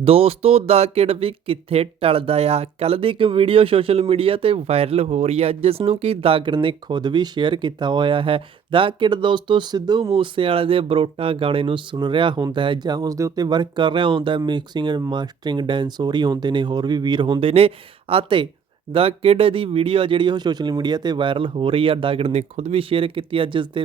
ਦੋਸਤੋ, ਦਾ ਕਿਡ ਵੀ ਕਿੱਥੇ ਟਲਦਾ ਆ? ਕੱਲ ਦੀ ਇੱਕ ਵੀਡੀਓ ਸੋਸ਼ਲ ਮੀਡੀਆ ਤੇ ਵਾਇਰਲ ਹੋ ਰਹੀ ਹੈ ਜਿਸ ਨੂੰ ਕਿ ਦਾਗੜ ਨੇ ਖੁਦ ਵੀ ਸ਼ੇਅਰ ਕੀਤਾ ਹੋਇਆ ਹੈ। ਦਾ ਕਿਡ ਦੋਸਤੋ, ਸਿੱਧੂ ਮੂਸੇਵਾਲੇ ਦੇ ਬਰੋਟਾ ਗਾਣੇ ਨੂੰ ਸੁਣ ਰਿਹਾ ਹੁੰਦਾ ਹੈ ਜਾਂ ਉਸ ਦੇ ਉੱਤੇ ਵਰਕ ਕਰ ਰਿਹਾ ਹੁੰਦਾ ਹੈ। ਮਿਕਸਿੰਗ ਐਂਡ ਮਾਸਟਰਿੰਗ ਡੈਂਸ ਹੋ ਰਹੀ ਹੁੰਦੇ ਨੇ, ਹੋਰ ਵੀ ਵੀਰ ਹੁੰਦੇ ਨੇ। ਅਤੇ ਦਾ ਕਿਡ ਦੀ ਵੀਡੀਓ ਜਿਹੜੀ ਉਹ ਸੋਸ਼ਲ ਮੀਡੀਆ ਤੇ ਵਾਇਰਲ ਹੋ ਰਹੀ ਆ। ਦਾਗੜ ਨੇ ਖੁਦ ਵੀ ਸ਼ੇਅਰ ਕੀਤੀ ਆ ਜਿਸ ਦੇ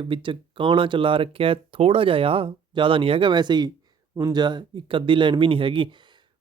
ਵਿੱਚ ਗਾਣਾ ਚਲਾ ਰੱਖਿਆ ਹੈ। ਥੋੜਾ ਜਿਹਾ ਆ ਜ਼ਿਆਦਾ ਨਹੀਂ ਹੈਗਾ ਵੈਸੇ ਹੀ। ਉਂਝ ਇੱਕ ਅੱਧੀ ਲਾਈਨ ਵੀ ਨਹੀਂ ਹੈਗੀ।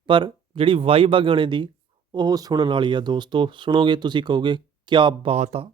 ਪਰ ਜਿਹੜੀ ਵਾਈਬ ਆ ਗਾਣੇ ਦੀ, ਉਹ ਸੁਣਨ ਵਾਲੀ ਆ ਦੋਸਤੋ। ਸੁਣੋਗੇ, ਤੁਸੀਂ ਕਹੋਗੇ ਕੀ ਬਾਤ ਆ।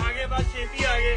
ਆਗੇ ਬਸ, ਛੇਤੀ ਆਗੇ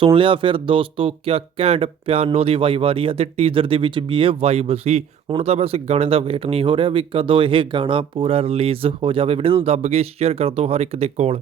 ਸੁਣ ਲਿਆ ਫਿਰ ਦੋਸਤੋ, ਕਿਆ ਘੈਂਟ ਪਿਆਨੋ ਦੀ ਵਾਈਬ ਆ ਰਹੀ ਹੈ ਤੇ ਟੀਜ਼ਰ ਦੇ ਵਿੱਚ ਵੀ ਇਹ ਵਾਈਬ ਸੀ। ਹੁਣ ਤਾਂ ਬਸ ਗਾਣੇ ਦਾ ਵੇਟ ਨਹੀਂ ਹੋ ਰਿਹਾ ਵੀ ਕਦੋਂ ਇਹ ਗਾਣਾ ਪੂਰਾ ਰਿਲੀਜ਼ ਹੋ ਜਾਵੇ। ਵੀਡੀਓ ਨੂੰ ਦੱਬ ਕੇ ਸ਼ੇਅਰ ਕਰ ਦਿਓ ਹਰ ਇੱਕ ਦੇ ਕੋਲ।